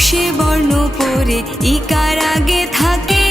বসে বর্ণ পরে ইকার আগে থাকে।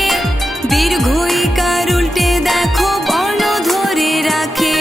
দীর্ঘ ইকার উল্টে দেখো, বর্ণ ধরে রাখে।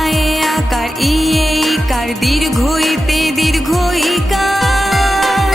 আয়ে আকার ইয়ে ইকার, দীর্ঘ ইতে দীর্ঘ ইকার।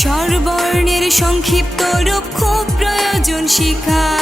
স্বরবর্ণের সংক্ষিপ্ত রূপ খুব প্রয়োজন শিখার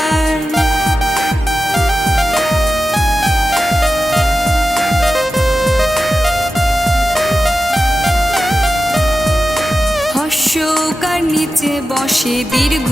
বসে দীর্ঘ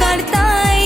কার্তাই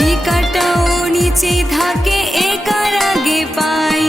রিকাটাও নিচে থাকে একার আগে পাই?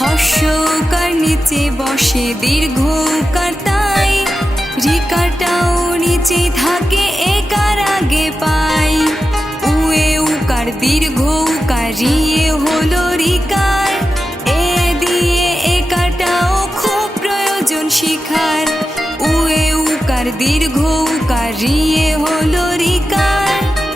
হর্ষকার নিচে বসে দীর্ঘ তাই? রিকাটাও নিচে থাকে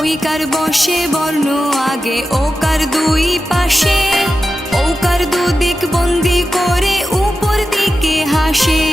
ওইকার বসে বর্ণ আগে, ওকার দুই পাশে। ওকার দুদিক বন্দি করে উপর দিকে হাসে।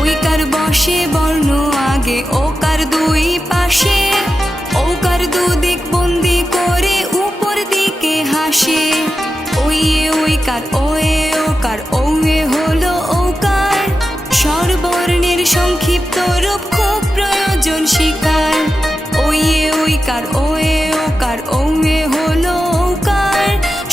ওইকার বসে বর্ণ আগে, ওকার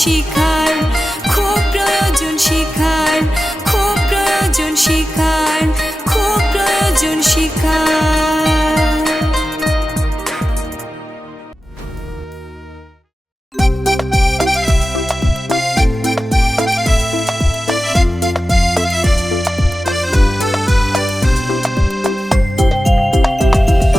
শিখার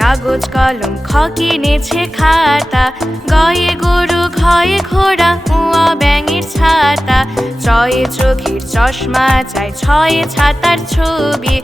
কাগজ, কলম খকি নেছে খাতা। গয়ে গরু খয়ে ঘোড়া, উয়া ব্যাঙের ছাতা। জয়ে চোখের চশমা চাই, ছয়ে ছাতার ছবি।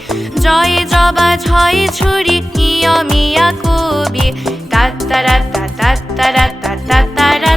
জয়ে জবা ছয়ে ছুরি কিয় মিয়া কবি। তাত্তারা তা তাত্তারা তা তাতারা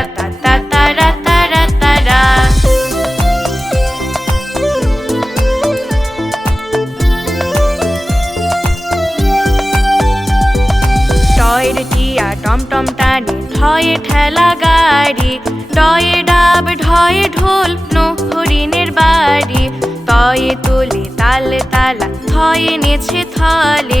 ঢয়ে ঢোল নো হরিণের বাড়ি তয়ে তোলে তালে তালা থয়ে নেছে থলে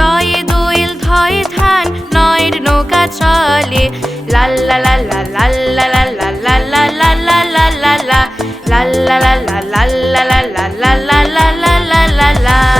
দয়ে দোয়েল ধয়ে ধান নয়ের নৌকা চলে লাল্লা লাল্লা লাল্লা লাল্লা লাল্লা লাল্লা লাল্লা লা লাল্লা লাল্লা লাল্লা লাল্লা লাল্লা লাল্লা লাল্লা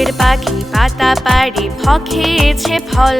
বয়ের পাখি পাতা পাড়ে ভখেছে ফল।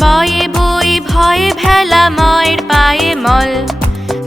বয়ে বই ভয়ে ভেলা ময়ের পায়ে মল।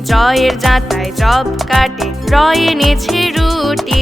জয়ের জাতায় জব কাটে, রয়ে নেছে রুটি।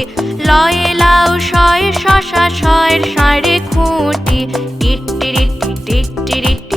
লয়ে লাউ শয়ে শশা শয়ের সাড়ে খুঁটি। টিট্টিরিটি টিট্টিরিটি। টিট্টিরিটিরিটিরি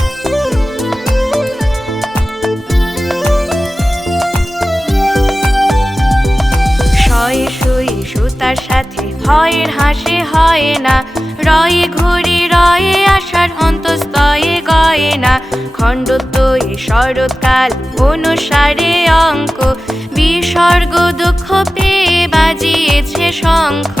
শরৎকাল অনুসারে অঙ্ক। বিসর্গ দুঃখ পেয়ে বাজিয়েছে শঙ্খ।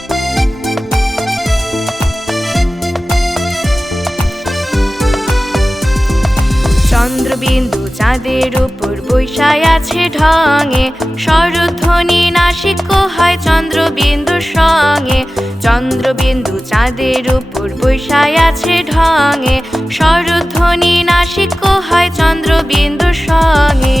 চন্দ্রবিন্দু চাঁদের উপর বৈশায় আছে ঢঙে। শরধ্বনি নাসিক হয় চন্দ্রবিন্দুর সঙ্গে। চন্দ্রবিন্দু চাঁদের উপর বৈশায় আছে ঢঙে। শরধ্বনি নাসিক হয় চন্দ্রবিন্দুর সঙ্গে।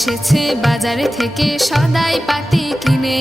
এসেছে বাজারে থেকে সদাই পাতি কিনে।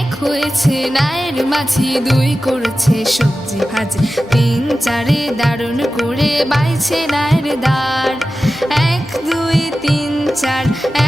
এক হয়েছে নায়ের মাঝি, দুই করেছে সবজি ভাজি। তিন চারে দারুণ করে বাইছে নায়ের দাঁড় এক, দুই, তিন, চার,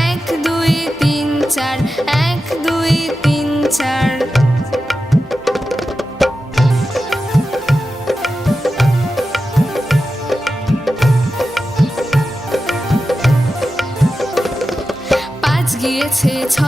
এক, দুই, তিন, চার, এক, দুই, তিন, চার।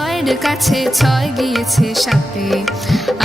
ছয়ের কাছে ছয় গিয়েছে সাথে।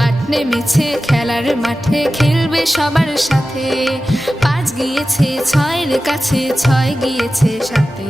আট নেমেছে খেলার মাঠে, খেলবে সবার সাথে। পাঁচ গিয়েছে ছয়ের কাছে, ছয় গিয়েছে সাথে।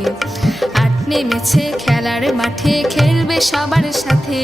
আট নেমেছে খেলার মাঠে, খেলবে সবার সাথে।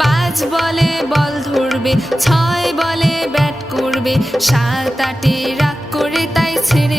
পাঁচ বলে বল ধরবে, ছয় বলে ব্যাট করবে। সাত আটে রাগ করে তাই ছেড়ে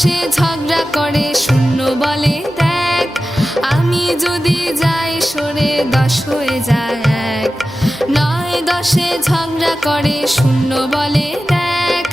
দশে ঝগড়া করে, শূন্য বলে, দেখ, আমি যদি যাই, সরে দশ হয়ে যায় এক। নয় দশে ঝগড়া করে, শূন্য বলে, দেখ,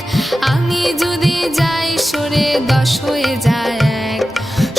আমি যদি যাই, সরে দশ হয়ে যায় এক।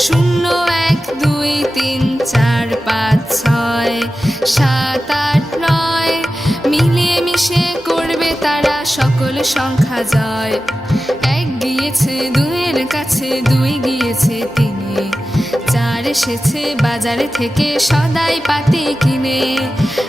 শূন্য এক, দুই, তিন, চার, পাঁচ, ছয়, সাত, আট, নয় মিলিয়ে মিশে করবে তারা সকল সংখ্যা জয়। এক গিয়েছে দুইয়ের কাছে দুই গিয়েছে তিনি। চার এসেছে বাজারে থেকে, সদাই পাতি কিনে।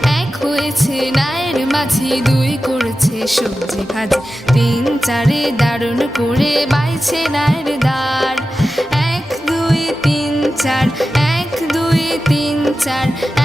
এক হয়েছে নায়ের মাঝি, দুই করেছে সবজি ভাজি। তিন চারে দারুণ করে বাইছে নায়ের দাঁড় এক, দুই, তিন, চার। এক, দুই, তিন, চার।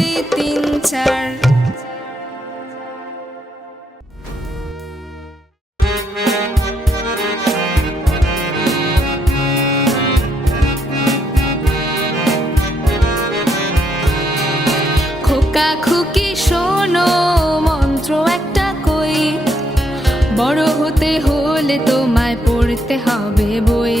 পড়তে হবে বই।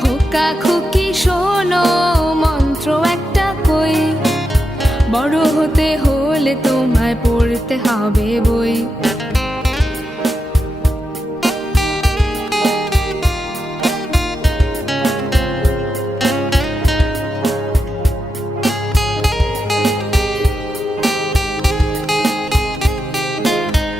খোকা খুকি, শোনো, মন্ত্র একটা কই বড় হতে হলে তোমায় পড়তে হবে বই।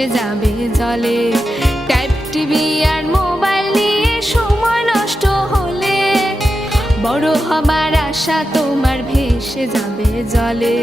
ভেসে যাবে জলে। ট্যাব টিভি আর মোবাইল নিয়ে সময় নষ্ট হলে বড় হবার আশা তোমার ভেসে যাবে জলে।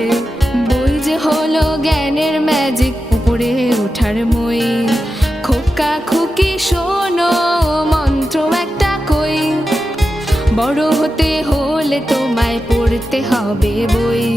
বই যে হলো জ্ঞানের ম্যাজিক উপরে ওঠার মই। খোকা খুকি, শোনো মন্ত্র একটা কই। বড় হতে হলে তোমায় পড়তে হবে বই।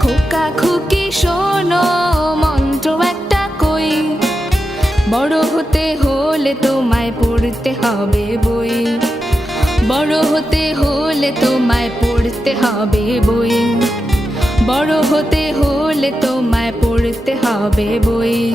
খোকা খুকি, শোনো মন্ত্র একটা বড় হতে হলে তোমায় পড়তে হবে বই। বড় হতে হলে তোমায় পড়তে হবে বই। বড় হতে হলে তোমায় পড়তে হবে বই।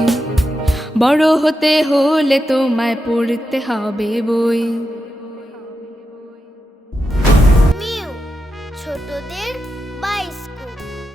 বড় হতে হলে তোমায় পড়তে হবে বই।